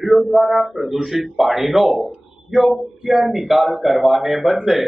ફેક્ટરીઓ દ્વારા પ્રદૂષિત પાણીનો યોગ્ય નિકાલ કરવાને બદલે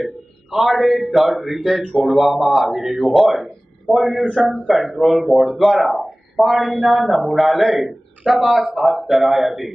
આડેધડ રીતે છોડવામાં આવી રહ્યું હોય. પોલ્યુશન કંટ્રોલ બોર્ડ દ્વારા પાણીના નમૂના લઈ તપાસ હાથ ધરાઈ હતી.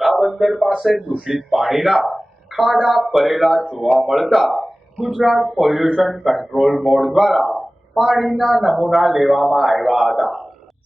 બંદર પાસે દૂષિત પાણીના ખાડા ભરેલા જોવા મળતા ગુજરાત પોલ્યુશન કંટ્રોલ બોર્ડ દ્વારા પાણીના નમૂના લેવામાં આવ્યા હતા.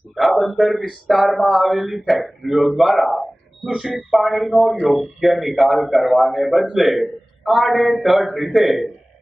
જૂનાબંદર વિસ્તારમાં આવેલી ફેક્ટરીઓ દ્વારા દૂષિત પાણીનો યોગ્ય નિકાલ કરવાને બદલે આડેધડ રીતે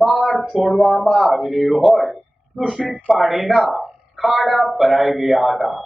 બહાર છોડવામાં આવી રહ્યું હોય. દૂષિત પાણીના ખાડા ભરાઈ ગયા હતા.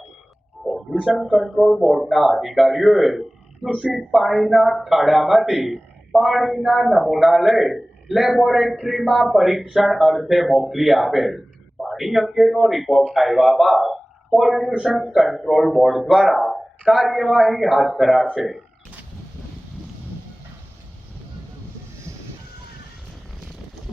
પોલ્યુશન કંટ્રોલ બોર્ડના અધિકારીઓએ દૂષિત પાણીના ખાડામાંથી પાણીના નમૂના લઈ લેબોરેટરીમાં પરીક્ષણ અર્થે મોકલી આપેલ. પાણી અંગેનો રિપોર્ટ આવ્યા બાદ પોલ્યુશન કંટ્રોલ બોર્ડ દ્વારા કાર્યવાહી હાથ ધરાશે.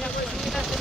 Gracias.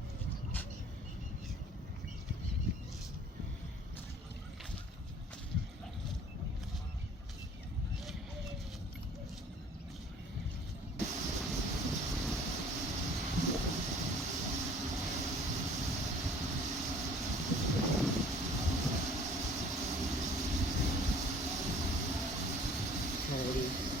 you.